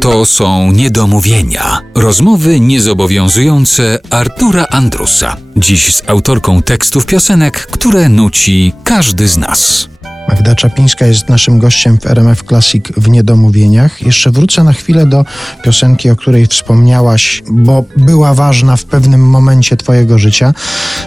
To są niedomówienia. Rozmowy niezobowiązujące Artura Andrusa. Dziś z autorką tekstów piosenek, które nuci każdy z nas. Magda Czapińska jest naszym gościem w RMF Classic w Niedomówieniach. Jeszcze wrócę na chwilę do piosenki, o której wspomniałaś, bo była ważna w pewnym momencie Twojego życia.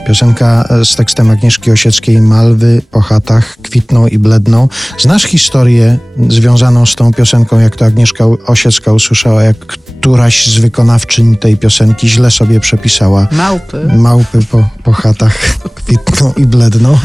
Piosenka z tekstem Agnieszki Osieckiej Malwy po chatach kwitną i bledną. Znasz historię związaną z tą piosenką, jak to Agnieszka Osiecka usłyszała, jak któraś z wykonawczyń tej piosenki źle sobie przepisała. Małpy. Małpy po, po chatach kwitną i bledną.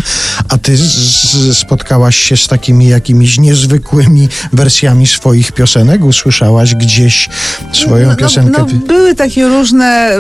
A ty z, spotkałaś się z takimi jakimiś niezwykłymi wersjami swoich piosenek? Usłyszałaś gdzieś swoją no, piosenkę? No, no, były takie różne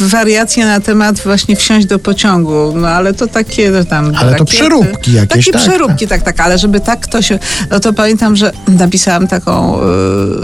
wariacje na temat właśnie wsiąść do pociągu, no ale to takie tam... Ale to przeróbki jakieś, Takie tak, przeróbki, tak, tak, ale żeby tak ktoś... No to pamiętam, że napisałam taką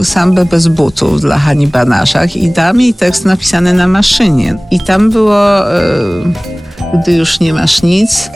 y, sambę bez butów dla Hani Banaszach i dam jej tekst napisany na maszynie. I tam było... Y, gdy już nie masz nic,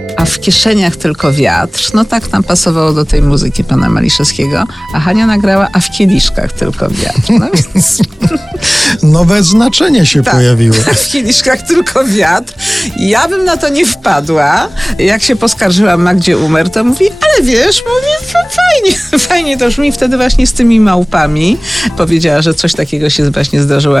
a w kieszeniach tylko wiatr. No tak nam pasowało do tej muzyki pana Maliszewskiego. A Hania nagrała, a w kieliszkach tylko wiatr. No więc... Nowe znaczenie się tak, pojawiło. w kieliszkach tylko wiatr. Ja bym na to nie wpadła. Jak się poskarżyłam Magdzie Umer, to mówi, ale wiesz, mówi, fajnie, fajnie to brzmi. Wtedy właśnie z tymi małpami powiedziała, że coś takiego się właśnie zdarzyło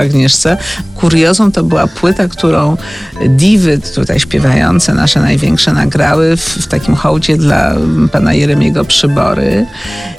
Agnieszce. Kuriozą to była płyta, którą diwy tutaj śpiewające, nasze największe w, w, takim hołdzie dla pana Jeremiego Przybory.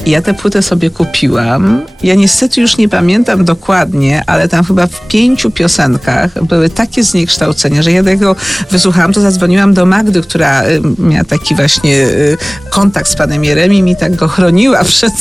Ja tę płytę sobie kupiłam. Ja niestety już nie pamiętam dokładnie, ale tam chyba w pięciu piosenkach były takie zniekształcenia, że ja tego wysłuchałam, to zadzwoniłam do Magdy, która y, miała taki właśnie y, kontakt z panem Jeremim i tak go chroniła przed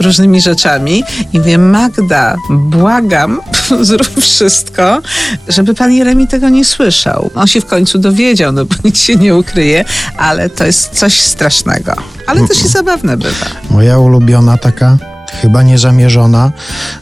różnymi rzeczami. I mówię, Magda, błagam, zrób wszystko, żeby pan Jeremi tego nie słyszał. On się w końcu dowiedział, no bo nic się nie ukryje, ale to jest coś strasznego. Ale też i zabawne bywa. Moja ulubiona taka chyba niezamierzona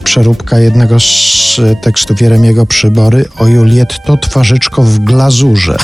przeróbka jednego z tekstów Jeremiego Przybory o Julietto twarzyczko w glazurze.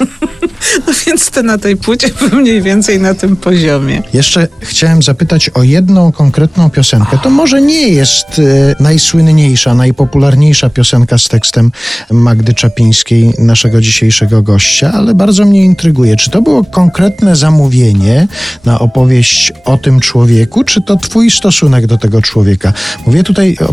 No więc to na tej płycie był mniej więcej na tym poziomie. Jeszcze chciałem zapytać o jedną konkretną piosenkę. To może nie jest e, najsłynniejsza, najpopularniejsza piosenka z tekstem Magdy Czapińskiej, naszego dzisiejszego gościa, ale bardzo mnie intryguje. Czy to było konkretne zamówienie na opowieść o tym człowieku, czy to twój stosunek do tego człowieka? Mówię tutaj o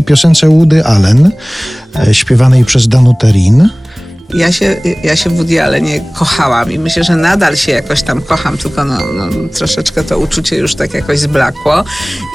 piosence Woody Allen, e, śpiewanej przez Danutę Rin ja się, ja się Woody Allenie kochałam i myślę, że nadal się jakoś tam kocham, tylko no, no, troszeczkę to uczucie już tak jakoś zblakło.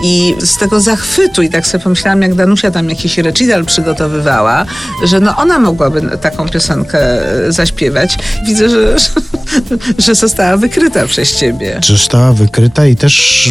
I z tego zachwytu i tak sobie pomyślałam, jak Danusia tam jakiś recital przygotowywała, że no ona mogłaby taką piosenkę zaśpiewać. Widzę, że, że, że została wykryta przez ciebie. Została wykryta i też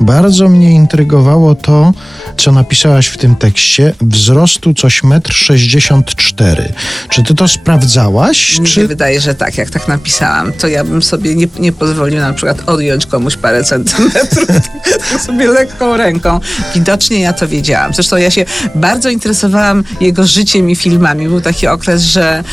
bardzo mnie intrygowało to, co napisałaś w tym tekście. Wzrostu coś metr 64. Czy ty to sprawdzasz? Sprawdzałaś? Mi czy... się wydaje, że tak, jak tak napisałam, to ja bym sobie nie, nie pozwoliła na przykład odjąć komuś parę centymetrów tak sobie lekką ręką. Widocznie ja to wiedziałam. Zresztą ja się bardzo interesowałam jego życiem i filmami. Był taki okres, że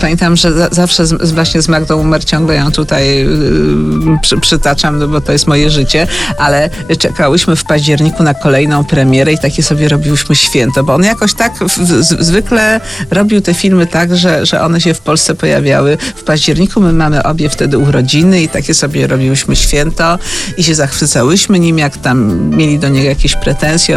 pamiętam, że za, zawsze z, właśnie z Magdą Umer ciągle ją tutaj yy, przy, przytaczam, no bo to jest moje życie, ale czekałyśmy w październiku na kolejną premierę i takie sobie robiłyśmy święto, bo on jakoś tak w, w, zwykle robił te filmy tak, że, że on one się w Polsce pojawiały w październiku. My mamy obie wtedy urodziny i takie sobie robiłyśmy święto i się zachwycałyśmy nim, jak tam mieli do niego jakieś pretensje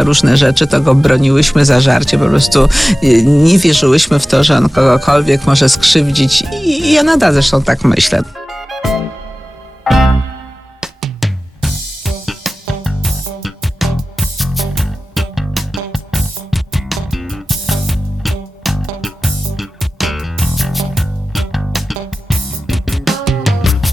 o różne rzeczy, to go broniłyśmy za żarcie. Po prostu y, nie wierzyłyśmy w to, że on kogokolwiek może skrzywdzić i ja nadal zresztą tak myślę.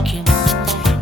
Okiem.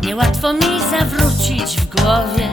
Niełatwo mi zawrócić w głowie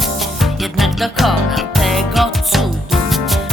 Jednak dokonał tego cudu.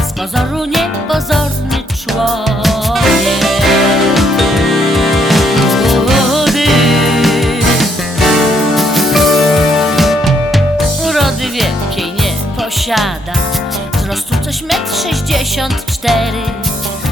Z pozoru niepozorny człowiek. Urody wielkiej nie posiada. Wzrostu coś metr sześćdziesiąt cztery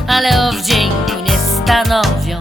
Ale o wdzięku nie stanowią.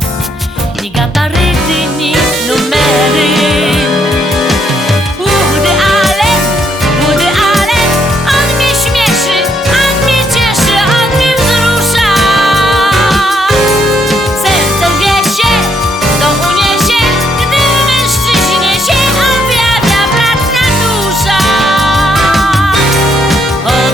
Ni gabaryty, ni numery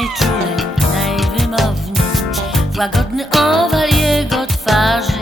najczulej, najwymowniej łagodny owal jego twarzy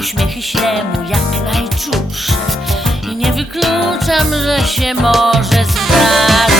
Uśmiechy ślę mu jak najczulsze I nie wykluczam, że się może zdarzyć.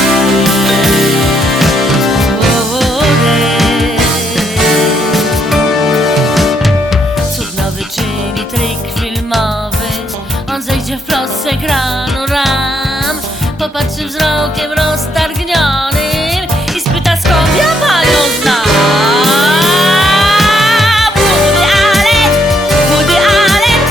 Zejdzie wprost z ekranu ram. Popatrzy wzrokiem roztargnionym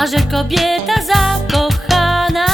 a że kobieta zakochana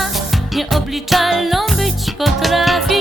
Nieobliczalną być potrafi.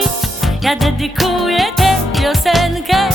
Ja dedykuję tę piosenkę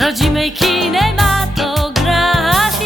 Rodzimej kinematografii